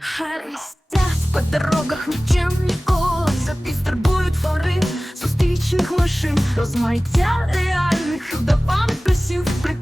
Шелестять по дорогах нічим ніколи Запістрибують фори зустрічних машин. Розмайття реальних вдаваних присів Притискує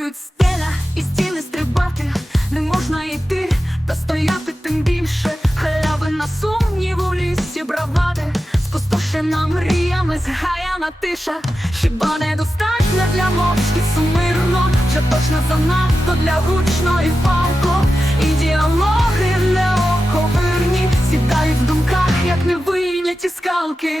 Спустошена мріями згаяна тиша. Хіба недостатньо для мовчки сумирно? Вже точно занадто для гучної палко. І діалоги неоковирні Сідають в думках, як невийняті скалки.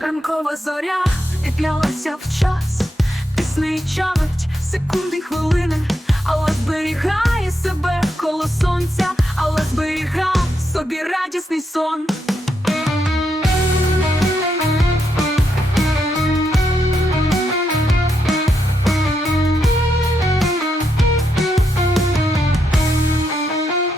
Ранкова зоря піднялася в час, пісни чавить секунди, хвилини, собі радісний сон.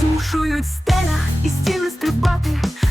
Змушують стеля і стіни стрибати,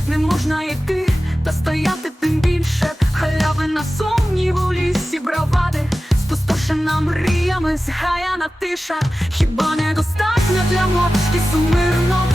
не можна йти та стояти тим більше. Халяви на сумніву лісі бравади, спустошена мріями, згаяна тиша. Хіба недостатньо для мовчки сумирно,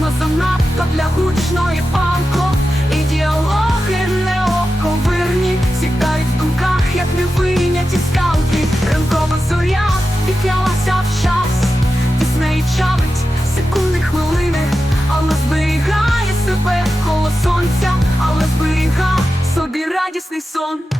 точно занадто для гучної палко. І неоковирні, сідають в думках, як невийняті скалки. Ранкова зоря піднялася в час, піснеї чавить секунди, хвилини, але зберігає себе коло сонця, але зберігає собі радісний сон.